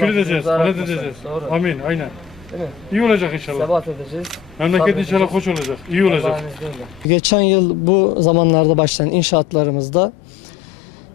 Teşekkür edeceğiz. aratmasın. edeceğiz. Doğru. Amin. Aynen. Değil mi? İyi olacak inşallah. Sebat edeceğiz. Memleket sabredeceğiz. inşallah koç olacak. İyi olacak. Allah'ın izniyle. Geçen yıl bu zamanlarda başlayan inşaatlarımızda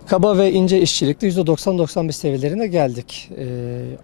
kaba ve ince işçilikte %90-95 seviyelerine geldik. Ee,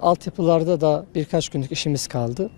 altyapılarda da birkaç günlük işimiz kaldı.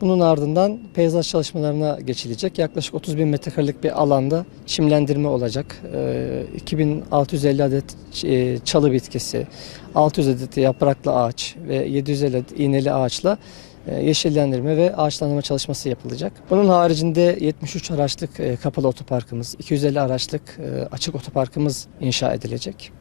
Bunun ardından peyzaj çalışmalarına geçilecek. Yaklaşık 30 bin metrekarelik bir alanda çimlendirme olacak. Ee, 2650 adet e, çalı bitkisi, 600 adet yapraklı ağaç ve 750 adet iğneli ağaçla e, yeşillendirme ve ağaçlandırma çalışması yapılacak. Bunun haricinde 73 araçlık e, kapalı otoparkımız, 250 araçlık açık otoparkımız inşa edilecek.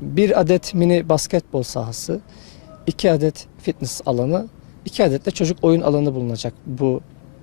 Bir adet mini basketbol sahası, iki adet fitness alanı, iki adet de çocuk oyun alanı bulunacak bu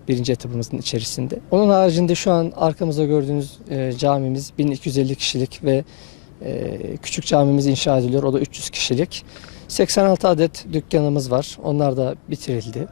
birinci etapımızın içerisinde. Onun haricinde şu an arkamızda gördüğünüz e, camimiz 1250 kişilik ve e, küçük camimiz inşa ediliyor. O da 300 kişilik. 86 adet dükkanımız var. Onlar da bitirildi.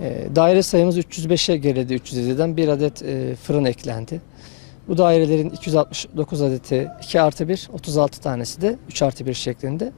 E, daire sayımız 305'e geriledi 307'den. Bir adet e, fırın eklendi. Bu dairelerin 269 adeti 2 artı 1, 36 tanesi de 3 artı 1 şeklinde.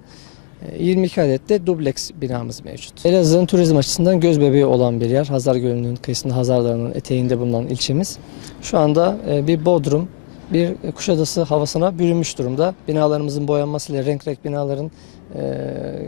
E, 22 adet de dubleks binamız mevcut. Elazığ'ın turizm açısından göz bebeği olan bir yer. Hazar Gölü'nün kıyısında Hazar eteğinde bulunan ilçemiz. Şu anda e, bir Bodrum, bir Kuşadası havasına bürünmüş durumda. Binalarımızın boyanmasıyla, renk renk binaların e,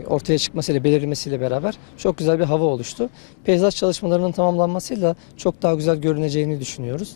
ortaya çıkmasıyla, belirmesiyle beraber çok güzel bir hava oluştu. Peyzaj çalışmalarının tamamlanmasıyla çok daha güzel görüneceğini düşünüyoruz.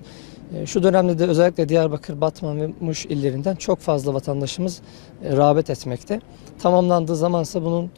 E, Şu dönemde de özellikle Diyarbakır, Batman ve Muş illerinden çok fazla vatandaşımız e, rağbet etmekte. Tamamlandığı zamansa bunun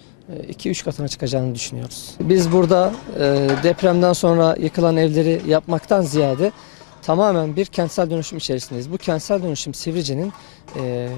2-3 katına çıkacağını düşünüyoruz. Biz burada e, depremden sonra yıkılan evleri yapmaktan ziyade tamamen bir kentsel dönüşüm içerisindeyiz. Bu kentsel dönüşüm Sivrice'nin e,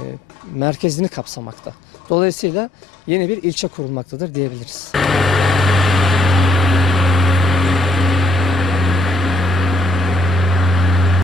merkezini kapsamakta. Dolayısıyla yeni bir ilçe kurulmaktadır diyebiliriz.